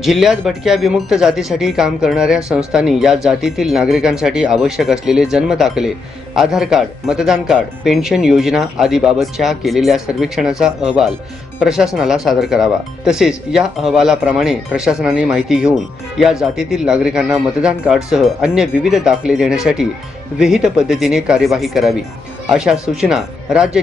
जिल्ह्यात भटक्या विमुक्त जातीसाठी काम करणाऱ्या संस्थांनी या जातीतील नागरिकांसाठी आवश्यक असलेले जन्म दाखले आधार कार्ड मतदान कार्ड पेन्शन योजना आदी बाबतच्या केलेल्या सर्वेक्षणाचा अहवाल प्रशासनाला सादर करावा. तसेच या अहवालाप्रमाणे प्रशासनाने माहिती घेऊन या जातीतील नागरिकांना मतदान कार्डसह अन्य विविध दाखले देण्यासाठी विहित पद्धतीने कार्यवाही करावी. अशा सूचना राज्य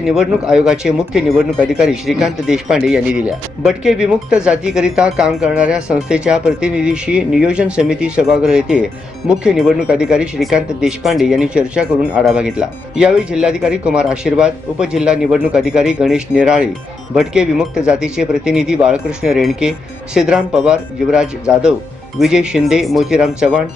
निवडणूक आयोगाचे मुख्य निवडणूक अधिकारी श्रीकांत देशपांडे यांनी दिल्या. भटके विमुक्त जातीकरिता काम करणाऱ्या संस्थेच्या प्रतिनिधीशी नियोजन समिती सभागृह येथे मुख्य निवडणूक अधिकारी श्रीकांत देशपांडे यांनी चर्चा करून आढावा घेतला. यावेळी जिल्हाधिकारी कुमार आशीर्वाद उपजिल्हा निवडणूक अधिकारी गणेश निराळे भटके विमुक्त जातीचे प्रतिनिधी बाळकृष्ण रेणके सिद्धराम पवार युवराज जाधव विजय शिंदे मोतीराम चव्हाण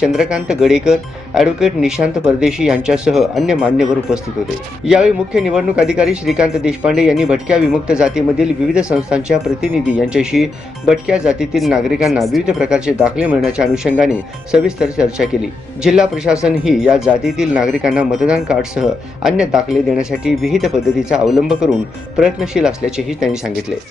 चंद्रकांत गडेकर ॲडव्होकेट निशांत परदेशी यांच्यासह अन्य मान्यवर उपस्थित होते. यावेळी मुख्य निवडणूक अधिकारी श्रीकांत देशपांडे यांनी भटक्या विमुक्त जातीमधील विविध संस्थांच्या प्रतिनिधी यांच्याशी भटक्या जातीतील नागरिकांना विविध प्रकारचे दाखले मिळण्याच्या अनुषंगाने सविस्तर चर्चा केली. जिल्हा प्रशासन ही या जातीतील नागरिकांना मतदान कार्डसह अन्य दाखले देण्यासाठी विहित पद्धतीचा अवलंब करून प्रयत्नशील असल्याचेही त्यांनी सांगितले.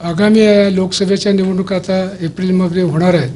आगामी लोकसभेच्या निवडणुका आता एप्रिलमध्ये होणार आहेत.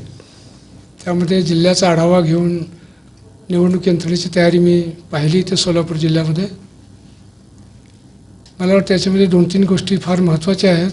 त्यामध्ये जिल्ह्याचा आढावा घेऊन निवडणूक यंत्रणेची तयारी मी पाहिली इथे सोलापूर जिल्ह्यामध्ये. मला वाटतं त्याच्यामध्ये दोन तीन गोष्टी फार महत्त्वाच्या आहेत.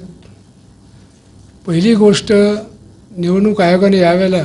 पहिली गोष्ट निवडणूक आयोगाने यावेळेला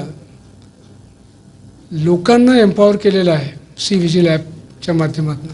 लोकांना एम्पॉवर केलेलं आहे सी व्हिजिल ॲपच्या माध्यमातून.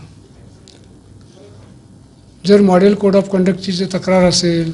जर मॉडेल कोड ऑफ कंडक्टची जर तक्रार असेल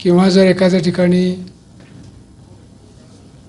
किंवा जर एखाद्या ठिकाणी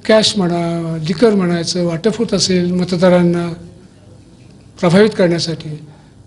कॅश म्हणा लिकर म्हणायचं वाटप होत असेल मतदारांना प्रभावित करण्यासाठी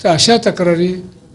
तर अशा तक्रारी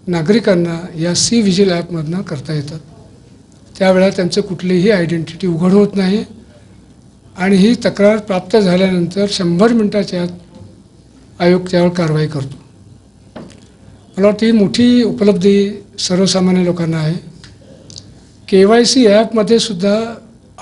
नागरिकांना या सी व्हिजिल ॲपमधनं करता येतात. त्यावेळेला त्यांचं कुठलीही आयडेंटिटी उघड होत नाही आणि ही तक्रार प्राप्त झाल्यानंतर शंभर मिनटाच्या आत आयोग त्यावर कारवाई करतो. मला वाटतं ही मोठी उपलब्धी सर्वसामान्य लोकांना आहे. के वाय सी ॲपमध्ये सुद्धा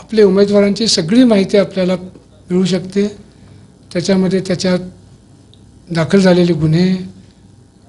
आपले उमेदवारांची सगळी माहिती आपल्याला मिळू शकते. त्याच्यामध्ये त्याच्यात दाखल झालेले गुन्हे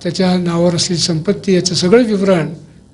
त्याच्या नावावर असलेली संपत्ती याचं सगळं विवरण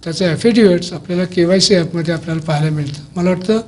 त्याचं ॲफिडेविट्स आपल्याला के वाय सी ॲपमध्ये आपल्याला पाहायला मिळतं. मला वाटतं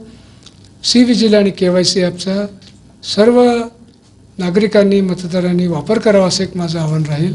सी विजिल आणि के वाय सी ॲपचा सर्व नागरिकांनी मतदारांनी वापर करावा असं एक माझं आव्हान राहील.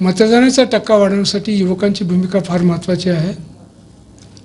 मतदानाचा टक्का वाढवण्यासाठी युवकांची भूमिका फार महत्त्वाची आहे.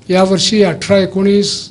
यावर्षी अठरा एकोणीस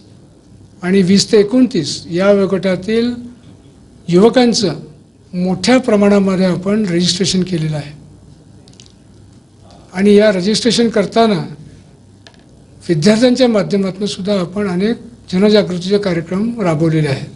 आणि वीस ते एकोणतीस या वयोगटातील युवकांचं मोठ्या प्रमाणामध्ये आपण रजिस्ट्रेशन केलेलं आहे. आणि या रजिस्ट्रेशन करताना विद्यार्थ्यांच्या माध्यमातून सुद्धा आपण अनेक जनजागृतीचे कार्यक्रम राबवलेले आहेत.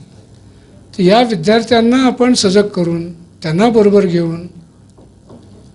तर या विद्यार्थ्यांना आपण सजग करून त्यांना बरोबर घेऊन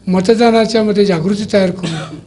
मतदानाच्यामध्ये जागृती तयार करून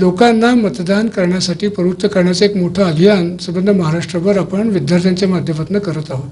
लोकांना मतदान करण्यासाठी प्रवृत्त करण्याचं एक मोठं अभियान संबंध महाराष्ट्रभर आपण विद्यार्थ्यांच्या माध्यमातून करत आहोत.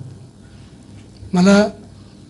मला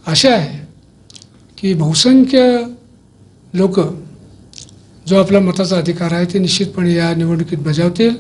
आशा आहे की बहुसंख्य लोक जो आपला मताचा अधिकार आहे ते निश्चितपणे या निवडणुकीत बजावतील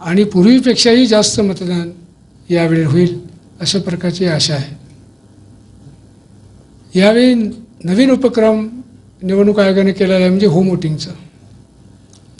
आणि पूर्वीपेक्षाही जास्त मतदान यावेळी होईल अशा प्रकारची आशा आहे. यावेळी नवीन उपक्रम निवडणूक आयोगाने केलेला आहे म्हणजे होम वोटिंगचा.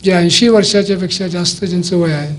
जे ऐंशी वर्षाच्यापेक्षा जास्त ज्यांचं वय आहे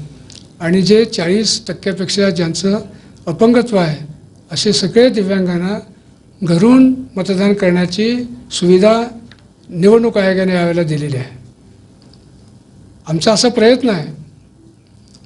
आणि जे चाळीस टक्क्यापेक्षा ज्यांचं अपंगत्व आहे असे सगळे दिव्यांगांना घरून मतदान करण्याची सुविधा निवडणूक आयोगाने यावेळेला दिलेली आहे. आमचा असा प्रयत्न आहे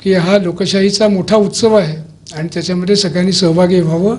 की हा लोकशाहीचा मोठा उत्सव आहे आणि त्याच्यामध्ये सगळ्यांनी सहभागी व्हावं.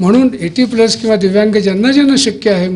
म्हणून एटी प्लस किंवा दिव्यांग ज्यांना ज्यांना शक्य आहे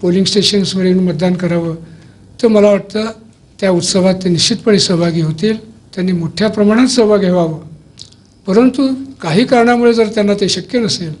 पोलिंग स्टेशन्सवर येऊन मतदान करावं तर मला वाटतं त्या उत्सवात ते निश्चितपणे सहभागी होतील. त्यांनी मोठ्या प्रमाणात सहभागी व्हावं. परंतु काही कारणामुळे जर त्यांना ते शक्य नसेल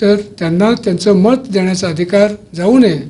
तर त्यांना त्यांचं मत देण्याचा अधिकार जाऊ नये.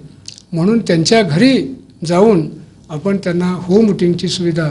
म्हणून त्यांच्या घरी जाऊन आपण त्यांना होम वोटिंगची सुविधा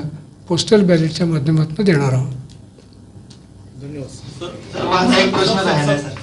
पोस्टल बॅलेटच्या माध्यमातून देणार आहोत. सर.